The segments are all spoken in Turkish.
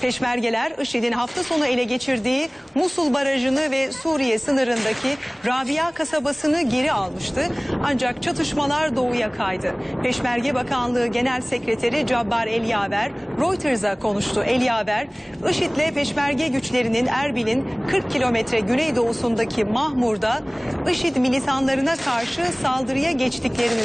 Peşmergeler IŞİD'in hafta sonu ele geçirdiği Musul Barajı'nı ve Suriye sınırındaki Rabia kasabasını geri almıştı. Ancak çatışmalar doğuya kaydı. Peşmerge Bakanlığı Genel Sekreteri Cabbar Elyaver Reuters'a konuştu. Elyaver, IŞİD'le peşmerge güçlerinin Erbil'in 40 kilometre güneydoğusundaki Mahmur'da IŞİD militanlarına karşı saldırıya geçtiklerini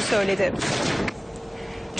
söyledi.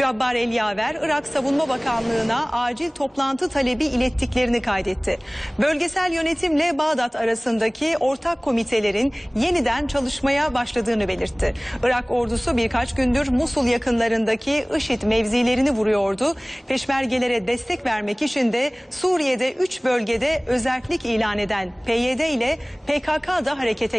Cabbar Elyaver, Irak Savunma Bakanlığı'na acil toplantı talebi ilettiklerini kaydetti. Bölgesel yönetimle Bağdat arasındaki ortak komitelerin yeniden çalışmaya başladığını belirtti. Irak ordusu birkaç gündür Musul yakınlarındaki IŞİD mevzilerini vuruyordu. Peşmergelere destek vermek için de Suriye'de 3 bölgede özellik ilan eden PYD ile PKK da harekete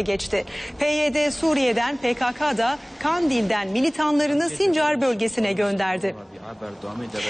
geçti. PYD Suriye'den PKK da Kandil'den militanlarını Sincar bölgesine gönderdi verdi.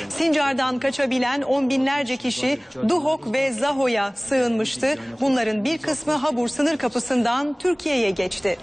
Sincar'dan kaçabilen on binlerce kişi Duhok ve Zaho'ya sığınmıştı. Bunların bir kısmı Habur sınır kapısından Türkiye'ye geçti.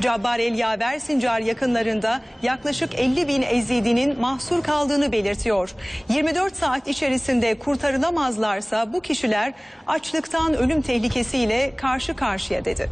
Cabbar El Yaver Sincar yakınlarında yaklaşık 50 bin Ezidi'nin mahsur kaldığını belirtiyor. 24 saat içerisinde kurtarılamazlarsa bu kişiler açlıktan ölüm tehlikesiyle karşı karşıya dedi.